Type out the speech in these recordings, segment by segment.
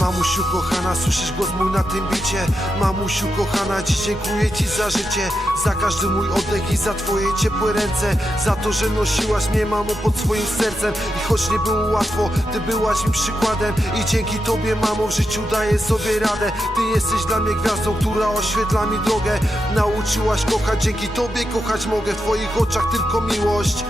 Mamusiu kochana, słyszysz głos mój na tym bicie? Mamusiu kochana, dziś dziękuję ci za życie. Za każdy mój oddech i za twoje ciepłe ręce. Za to, że nosiłaś mnie mamo pod swoim sercem. I choć nie było łatwo, ty byłaś mi przykładem. I dzięki tobie mamo w życiu daję sobie radę. Ty jesteś dla mnie gwiazdą, która oświetla mi drogę. Nauczyłaś kochać, dzięki tobie kochać mogę. W twoich oczach tylko miłość.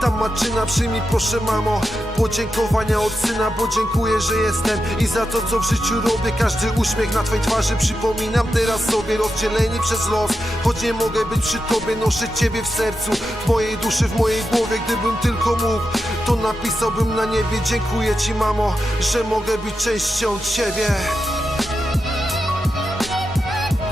Tam maczyna, przyjmij proszę mamo Podziękowania od syna, bo dziękuję, że jestem. I za to, co w życiu robię Każdy uśmiech na twojej twarzy. Przypominam teraz sobie rozdzieleni przez los Choć nie mogę być przy tobie, noszę ciebie w sercu W mojej duszy, w mojej głowie. Gdybym tylko mógł, to napisałbym na niebie. Dziękuję ci mamo, że mogę być częścią ciebie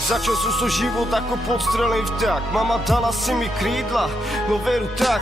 začal som svoj život ako podstrelený vták Mama dala si mi krídla, no veru tak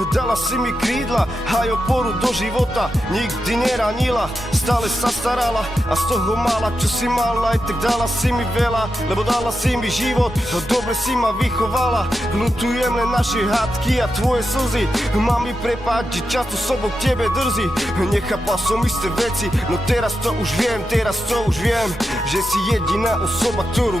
Dala si mi krídla, aj oporu do života Nikdy neranila, stále sa starala A z toho mala, čo si mala Aj tak dala si mi veľa, lebo dala si mi život dobre si ma vychovala. Lutujem len naše hádky a tvoje slzy Mami prepáč, že často k tebe drzí. Nechápal som isté veci, no teraz to už viem Teraz to už viem, že si jediná osoba, ktorú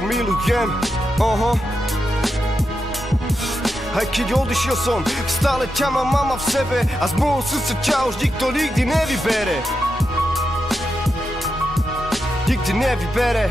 milujem Jem Oho. Jaki yol düşüyorsun. Stale ciama mama w siebie A z musu już nikt to nigdy nie wybere Nigdy nie wybere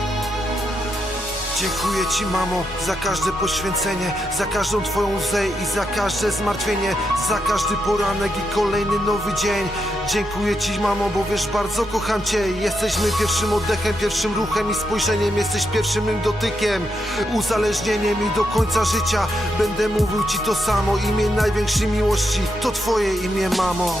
Dziękuję Ci mamo za każde poświęcenie Za każdą Twoją łzę i za każde zmartwienie Za każdy poranek i kolejny nowy dzień. Dziękuję Ci mamo, bo wiesz bardzo kocham Cię Jesteś moim pierwszym oddechem, pierwszym ruchem i spojrzeniem. Jesteś pierwszym mym dotykiem, uzależnieniem i do końca życia Będę mówił Ci to samo, imię największej miłości To Twoje imię mamo